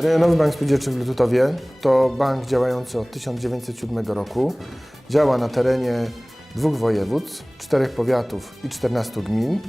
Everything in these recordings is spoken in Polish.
Rejonowy Bank Spółdzielczy w Lututowie to bank działający od 1907 roku. Działa na terenie dwóch województw, czterech powiatów i 14 gmin.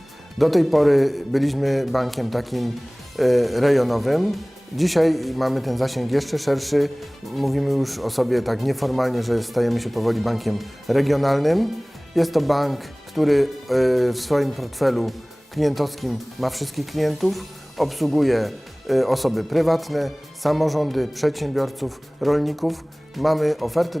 Do tej pory byliśmy bankiem takim e, rejonowym. Dzisiaj mamy ten zasięg jeszcze szerszy. Mówimy już o sobie tak nieformalnie, że stajemy się powoli bankiem regionalnym. Jest to bank, który e, w swoim portfelu klientowskim ma wszystkich klientów, obsługuje y, osoby prywatne, samorządy, przedsiębiorców, rolników. Mamy ofertę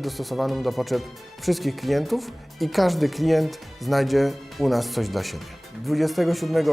dostosowaną do potrzeb wszystkich klientów i każdy klient znajdzie u nas coś dla siebie. 27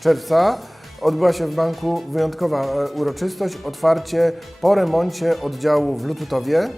czerwca odbyła się w banku wyjątkowa e, uroczystość, otwarcie po remoncie oddziału w Lututowie.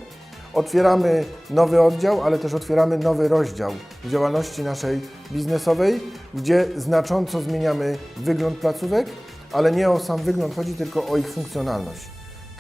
Otwieramy nowy oddział, ale też otwieramy nowy rozdział w działalności naszej biznesowej, gdzie znacząco zmieniamy wygląd placówek, ale nie o sam wygląd chodzi, tylko o ich funkcjonalność.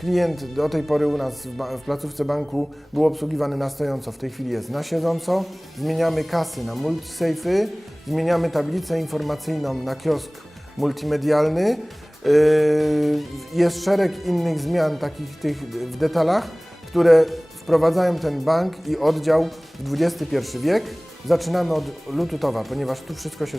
Klient do tej pory u nas w, w placówce banku był obsługiwany na stojąco, w tej chwili jest na siedząco. Zmieniamy kasy na multisafy, zmieniamy tablicę informacyjną na kiosk multimedialny. Yy, Jest szereg innych zmian takich tych w detalach, które wprowadzają ten bank i oddział w XXI wiek. Zaczynamy od Lututowa, ponieważ tu wszystko się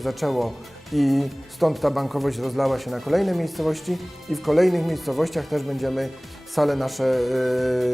zaczęło i stąd ta bankowość rozlała się na kolejne miejscowości i w kolejnych miejscowościach też będziemy sale nasze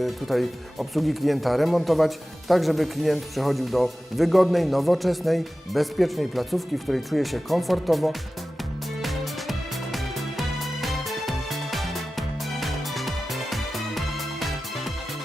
yy, tutaj obsługi klienta remontować, tak żeby klient przychodził do wygodnej, nowoczesnej, bezpiecznej placówki, w której czuje się komfortowo.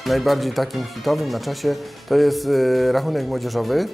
Najbardziej takim hitowym na czasie to jest y, rachunek młodzieżowy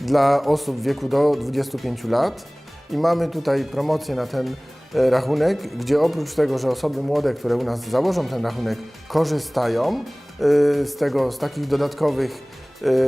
dla osób w wieku do 25 lat. I mamy tutaj promocję na ten y, rachunek, gdzie oprócz tego, że osoby młode, które u nas założą ten rachunek, korzystają y, z tego, z takich dodatkowych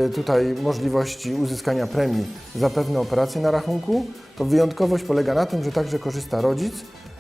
y, tutaj możliwości uzyskania premii za pewne operacje na rachunku, to wyjątkowość polega na tym, że także korzysta rodzic,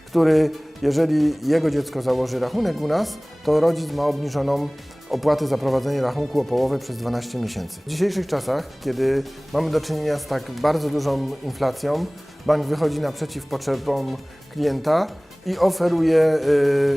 który, jeżeli jego dziecko założy rachunek u nas, to rodzic ma obniżoną opłatę za prowadzenie rachunku o połowę przez 12 miesięcy. W dzisiejszych czasach, kiedy mamy do czynienia z tak bardzo dużą inflacją, bank wychodzi naprzeciw potrzebom klienta i oferuje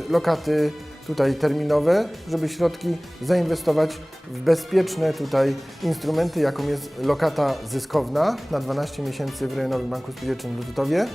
y, lokaty tutaj terminowe, żeby środki zainwestować w bezpieczne tutaj instrumenty, jaką jest lokata zyskowna na 12 miesięcy w Rejonowym Banku Spółdzielczym w Lututowie,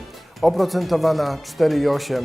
oprocentowana 4,8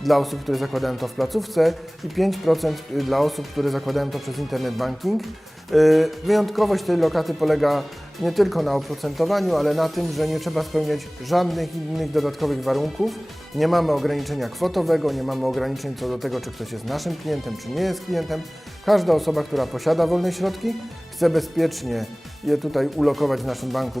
dla osób, które zakładają to w placówce i 5% dla osób, które zakładają to przez internet banking. Yy, Wyjątkowość tej lokaty polega nie tylko na oprocentowaniu, ale na tym, że nie trzeba spełniać żadnych innych dodatkowych warunków. Nie mamy ograniczenia kwotowego, nie mamy ograniczeń co do tego, czy ktoś jest naszym klientem, czy nie jest klientem. Każda osoba, która posiada wolne środki, chce bezpiecznie je tutaj ulokować w naszym banku,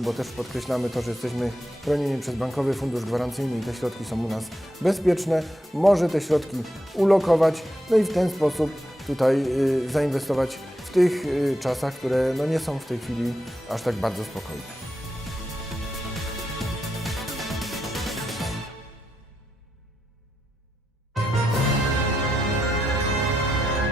bo też podkreślamy to, że jesteśmy chronieni przez Bankowy Fundusz Gwarancyjny i te środki są u nas bezpieczne, może te środki ulokować, no i w ten sposób tutaj y, zainwestować w tych y, czasach, które no nie są w tej chwili aż tak bardzo spokojne.